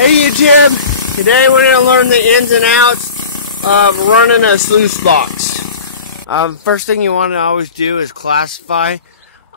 Hey YouTube! Today we're going to learn the ins and outs of running a sluice box. Um, first thing you want to always do is classify.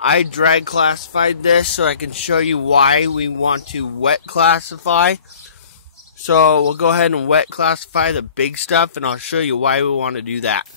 I drag classified this so I can show you why we want to wet classify. So we'll go ahead and wet classify the big stuff and I'll show you why we want to do that.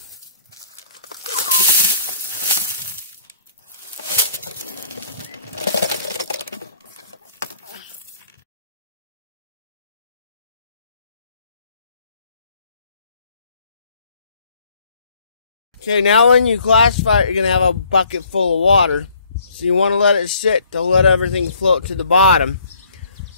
Okay, now when you classify it, you're going to have a bucket full of water. So you want to let it sit to let everything float to the bottom.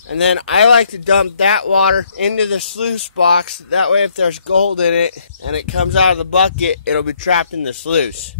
And then I like to dump that water into the sluice box. That way if there's gold in it and it comes out of the bucket, it'll be trapped in the sluice.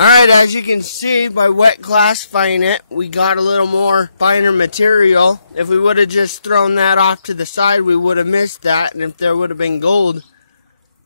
Alright, as you can see by wet classifying it, we got a little more finer material. If we would have just thrown that off to the side, we would have missed that. And if there would have been gold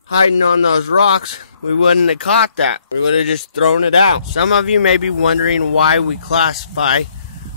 hiding on those rocks, we wouldn't have caught that. We would have just thrown it out. Some of you may be wondering why we classify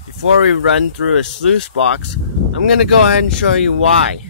before we run through a sluice box. I'm going to go ahead and show you why.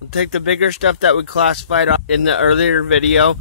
We'll take the bigger stuff that we classified in the earlier video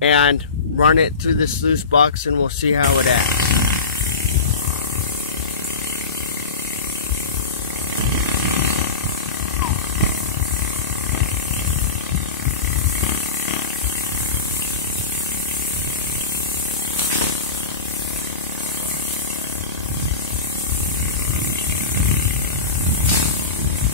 and run it through the sluice box and we'll see how it acts.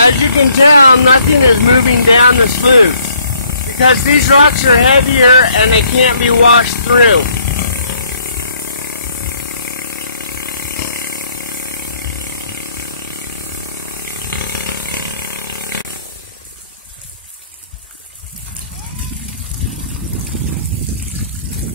As you can nothing is moving down the sluice because these rocks are heavier and they can't be washed through.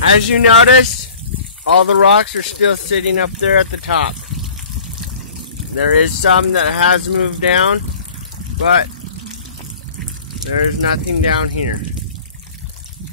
As you notice, all the rocks are still sitting up there at the top. There is some that has moved down, but there's nothing down here.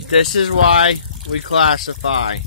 This is why we classify.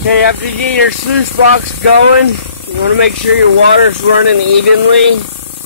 Okay, after you get your sluice box going, you want to make sure your water is running evenly.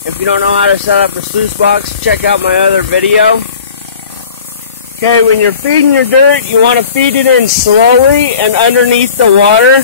If you don't know how to set up a sluice box, check out my other video. Okay, when you're feeding your dirt, you want to feed it in slowly and underneath the water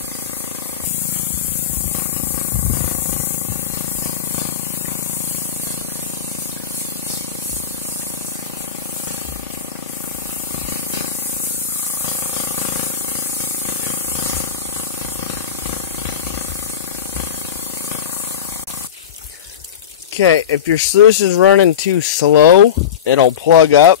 Okay, if your sluice is running too slow, it'll plug up.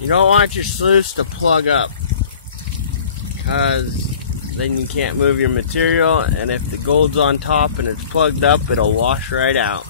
You don't want your sluice to plug up because then you can't move your material and if the gold's on top and it's plugged up it'll wash right out.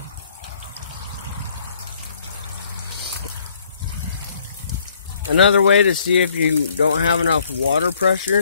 Another way to see if you don't have enough water pressure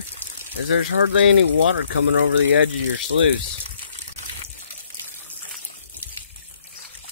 is there's hardly any water coming over the edge of your sluice.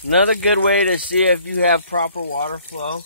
Another good way to see if you have proper water flow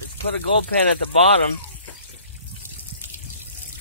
is put a gold pan at the bottom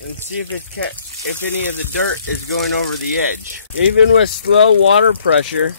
and see if it if any of the dirt is going over the edge. Even with slow water pressure,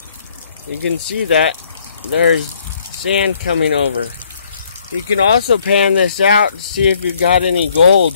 you can see that there's sand coming over. You can also pan this out to see if you've got any gold.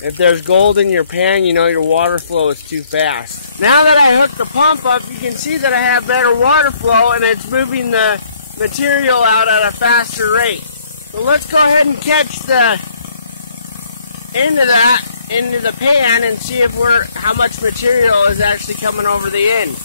If there's gold in your pan, you know your water flow is too fast. Now that I hooked the pump up, you can see that I have better water flow and it's moving the material out at a faster rate. So let's go ahead and catch the end of that into the pan and see if we're how much material is actually coming over the end.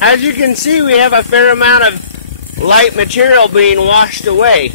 As you can see, we have a fair amount of light material being washed away.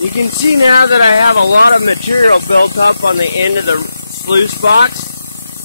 You can see now that I have a lot of material built up on the end of the sluice box.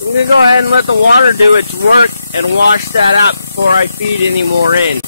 I'm going to go ahead and let the water do its work and wash that out before I feed any more in.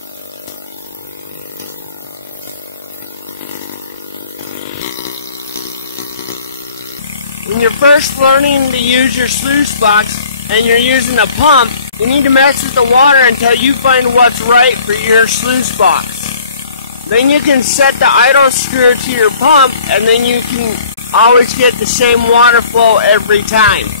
When you're first learning to use your sluice box, and you're using a pump, you need to mess with the water until you find what's right for your sluice box. Then you can set the idle screw to your pump and then you can always get the same water flow every time.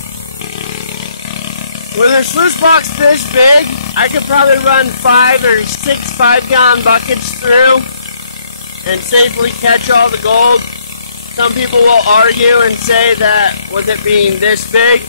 With a sluice box this big, I could probably run five or six five gallon buckets through and safely catch all the gold. Some people will argue and say that with it being this big,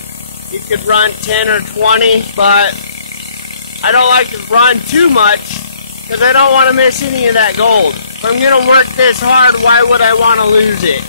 you could run 10 or 20, but I don't like to run too much because I don't want to miss any of that gold. If I'm going to work this hard, why would I want to lose it?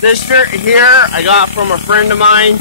This dirt here I got from a friend of mine.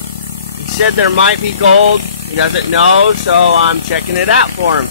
Said there might be gold. He doesn't know, so I'm checking it out for him.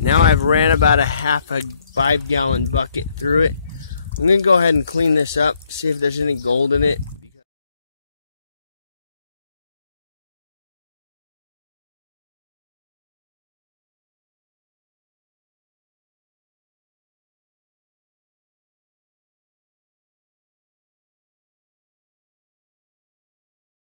Now I've ran about a half a five gallon bucket through it. I'm to go ahead and clean this up, see if there's any gold in it.